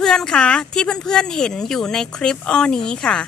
เพื่อนๆคะที่เพื่อนๆเห็นอยู่ในคลิปอ้อนี้ค่ะ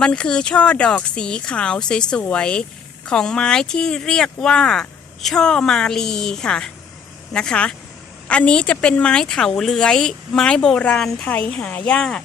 มันคือช่อดอกสีขาวสวยๆ ของไม้ที่เรียกว่าช่อมาลีค่ะนะคะ อันนี้จะเป็นไม้เถาเลื้อย ไม้โบราณไทยหายาก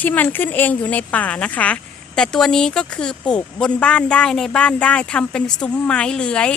ที่มันขึ้นเองอยู่ในป่านะคะ แต่ตัวนี้ก็คือปลูกบนบ้านได้ในบ้านได้ทำเป็นซุ้มไม้เลื้อย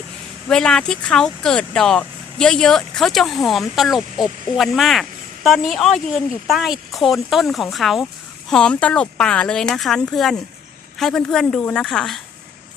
เวลาที่เขาเกิดดอก เยอะๆเขาจะหอมตลบอบอวนมาก ตอนนี้อ้อยืนอยู่ใต้โคนต้นของเขา หอมตลบป่าเลยนะคะเพื่อน ให้เพื่อนๆดูนะคะ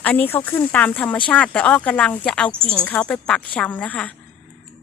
อันนี้เขาขึ้นตามธรรมชาติ แต่อ้อกำลังจะเอากิ่งเขาไปปักชำนะคะ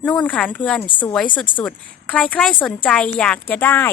นู่นค่ะเพื่อนสวยสุดๆ ใครๆสนใจอยากจะได้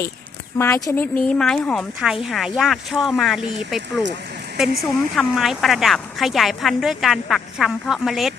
ไม้ชนิดนี้ไม้หอมไทยหายากช่อมาลีไปปลูก เป็นซุ้มทำไม้ประดับ ขยายพันธุ์ด้วยการปักชำเพาะเมล็ด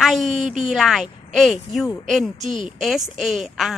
0876069955 ID Line A U N G S A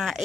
R A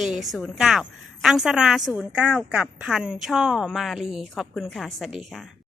09อังสรา09 กับพันช่อมาลีขอบคุณค่ะ สวัสดีค่ะ